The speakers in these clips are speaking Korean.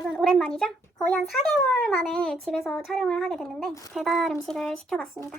오랜만이죠? 거의 한 4개월 만에 집에서 촬영을 하게 됐는데 배달 음식을 시켜봤습니다.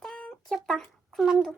짠! 귀엽다. 군만두.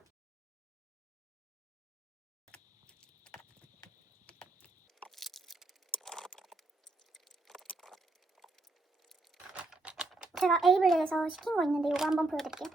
제가 에이블리에서 시킨 거 있는데 이거 한번 보여드릴게요.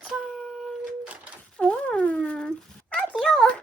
짠! 음, 아 귀여워.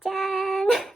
짠.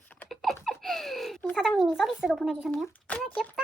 이 서비스로 보내주셨네요. 아 귀엽다.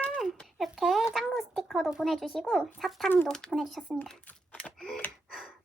이렇게 짱구 스티커도 보내주시고 사탕도 보내주셨습니다.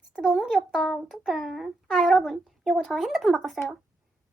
진짜 너무 귀엽다. 어떡해. 아 여러분, 요거 저 핸드폰 바꿨어요.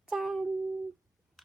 짠.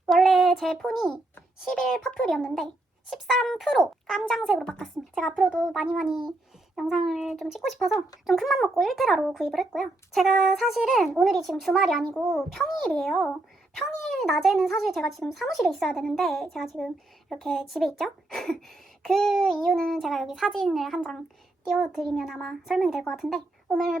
원래 제 폰이 11 퍼플이었는데 13 프로 깜장색으로 바꿨습니다. 제가 앞으로도 많이 많이 영상을 좀 찍고 싶어서 좀 큰 맘 먹고 1테라로 구입을 했고요. 제가 사실은 오늘이 지금 주말이 아니고 평일이에요. 평일 낮에는 사실 제가 지금 사무실에 있어야 되는데 제가 지금 이렇게 집에 있죠? 그 이유는 제가 여기 사진을 한 장 띄워드리면 아마 설명이 될 것 같은데 오늘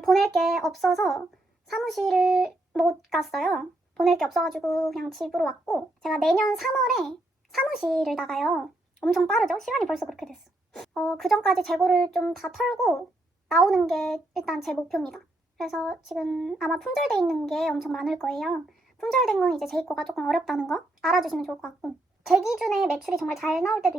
보낼 게 없어서 사무실을 못 갔어요. 보낼 게 없어가지고 그냥 집으로 왔고 제가 내년 3월에 사무실을 나가요. 엄청 빠르죠? 시간이 벌써 그렇게 됐어. 어, 그 전까지 재고를 좀 다 털고 나오는 게 일단 제 목표입니다. 그래서 지금 아마 품절돼 있는 게 엄청 많을 거예요. 품절된 건 이제 재입고가 조금 어렵다는 거 알아주시면 좋을 것 같고. 제 기준에 매출이 정말 잘 나올 때도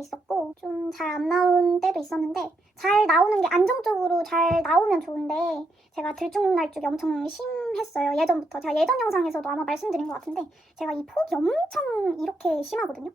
있었고 좀 잘 안 나온 때도 있었는데 잘 나오는 게 안정적으로 잘 나오면 좋은데 제가 들쭉날쭉이 엄청 심했어요. 예전부터. 제가 예전 영상에서도 아마 말씀드린 것 같은데 제가 이 폭이 엄청 이렇게 심하거든요.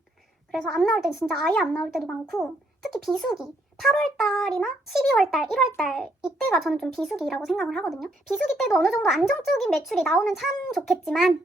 그래서 안 나올 땐 진짜 아예 안 나올 때도 많고 특히 비수기. 8월달이나 12월달, 1월달 이때가 저는 좀 비수기라고 생각을 하거든요. 비수기 때도 어느 정도 안정적인 매출이 나오면 참 좋겠지만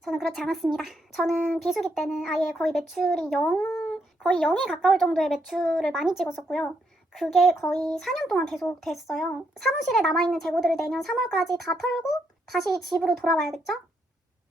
저는 그렇지 않았습니다. 저는 비수기 때는 아예 거의 매출이 0, 거의 0에 가까울 정도의 매출을 많이 찍었었고요. 그게 거의 4년 동안 계속 됐어요. 사무실에 남아있는 재고들을 내년 3월까지 다 털고 다시 집으로 돌아와야겠죠?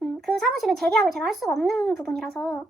음, 그 사무실은 재계약을 제가 할 수가 없는 부분이라서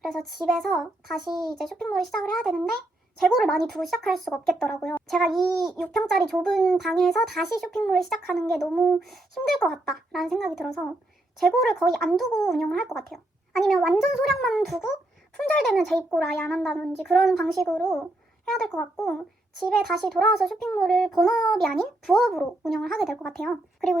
그래서 집에서 다시 이제 쇼핑몰을 시작을 해야 되는데 재고를 많이 두고 시작할 수가 없겠더라고요. 제가 이 6평짜리 좁은 방에서 다시 쇼핑몰을 시작하는 게 너무 힘들 것 같다라는 생각이 들어서 재고를 거의 안 두고 운영을 할 것 같아요. 아니면 완전 소량만 두고 품절되면 재입고를 아예 안 한다든지 그런 방식으로 해야 될 것 같고 집에 다시 돌아와서 쇼핑몰을 본업이 아닌 부업으로 운영을 하게 될 것 같아요. 그리고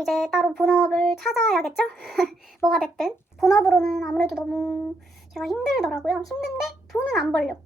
이제 따로 본업을 찾아야겠죠? 뭐가 됐든 본업으로는 아무래도 너무 제가 힘들더라고요. 힘든데 돈은 안 벌려.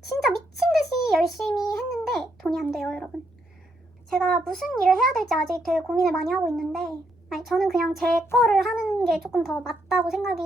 진짜 미친 듯이 열심히 했는데 돈이 안 돼요, 여러분. 제가 무슨 일을 해야 될지 아직 되게 고민을 많이 하고 있는데 아니, 저는 그냥 제 거를 하는 게 조금 더 맞다고 생각이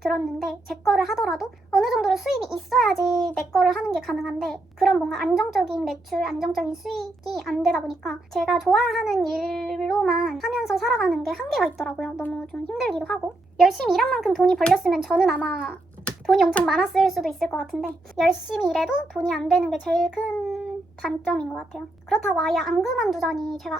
들었는데 제 거를 하더라도 어느 정도로 수입이 있어야지 내 거를 하는 게 가능한데 그런 뭔가 안정적인 매출, 안정적인 수익이 안 되다 보니까 제가 좋아하는 일로만 하면서 살아가는 게 한계가 있더라고요. 너무 좀 힘들기도 하고 열심히 일한 만큼 돈이 벌렸으면 저는 아마 돈이 엄청 많았을 수도 있을 것 같은데 열심히 일해도 돈이 안 되는 게 제일 큰 단점인 것 같아요. 그렇다고 아예 안 그만두자니 제가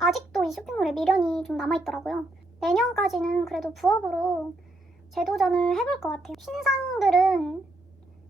아직도 이 쇼핑몰에 미련이 좀 남아있더라고요. 내년까지는 그래도 부업으로 재도전을 해볼 것 같아요. 신상들은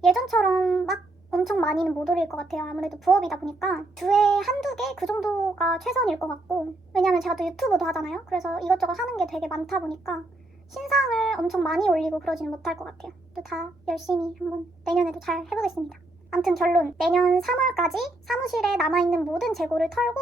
예전처럼 막 엄청 많이는 못 올릴 것 같아요. 아무래도 부업이다 보니까 주에 한두 개 그 정도가 최선일 것 같고 왜냐면 제가 또 유튜브도 하잖아요. 그래서 이것저것 하는 게 되게 많다 보니까 신상을 엄청 많이 올리고 그러지는 못할 것 같아요. 또 다 열심히 한번 내년에도 잘 해보겠습니다. 암튼 결론 내년 3월까지 사무실에 남아있는 모든 재고를 털고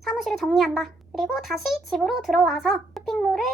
사무실을 정리한다. 그리고 다시 집으로 들어와서 쇼핑몰을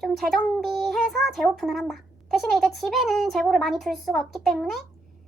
좀 재정비해서 재오픈을 한다. 대신에 이제 집에는 재고를 많이 둘 수가 없기 때문에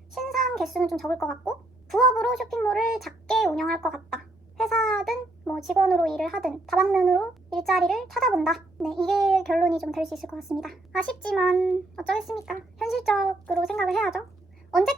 신상 개수는 좀 적을 것 같고 부업으로 쇼핑몰을 작게 운영할 것 같다. 회사든 뭐 직원으로 일을 하든 다방면으로 일자리를 찾아본다. 네, 이게 결론이 좀 될 수 있을 것 같습니다. 아쉽지만 어쩌겠습니까? 현실적으로 생각을 해야죠.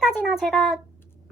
언제까지나 제가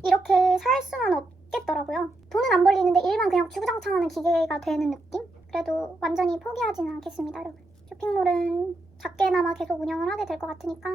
이렇게 살 수는 없겠더라고요. 돈은 안 벌리는데 일만 그냥 주구장창하는 기계가 되는 느낌? 그래도 완전히 포기하지는 않겠습니다, 여러분. 쇼핑몰은 작게나마 계속 운영을 하게 될 것 같으니까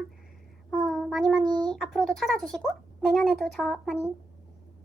어, 많이 많이 앞으로도 찾아주시고 내년에도 저 많이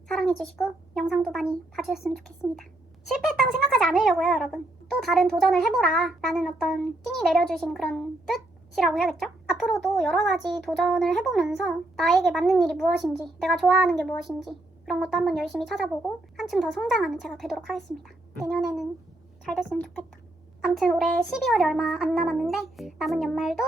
사랑해주시고 영상도 많이 봐주셨으면 좋겠습니다. 실패했다고 생각하지 않으려고요, 여러분. 또 다른 도전을 해보라 라는 어떤 띵이 내려주신 그런 뜻 이라고 해야겠죠? 앞으로도 여러 가지 도전을 해보면서 나에게 맞는 일이 무엇인지, 내가 좋아하는 게 무엇인지 그런 것도 한번 열심히 찾아보고 한층 더 성장하는 제가 되도록 하겠습니다. 내년에는 잘 됐으면 좋겠다. 아무튼 올해 12월이 얼마 안 남았는데 남은 연말도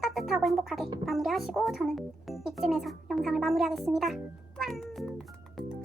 따뜻하고 행복하게 마무리하시고 저는 이쯤에서 영상을 마무리하겠습니다. 와.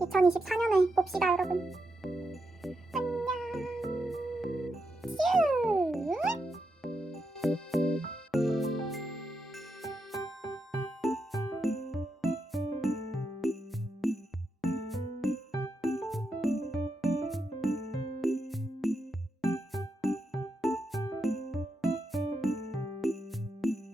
2024년에 봅시다 여러분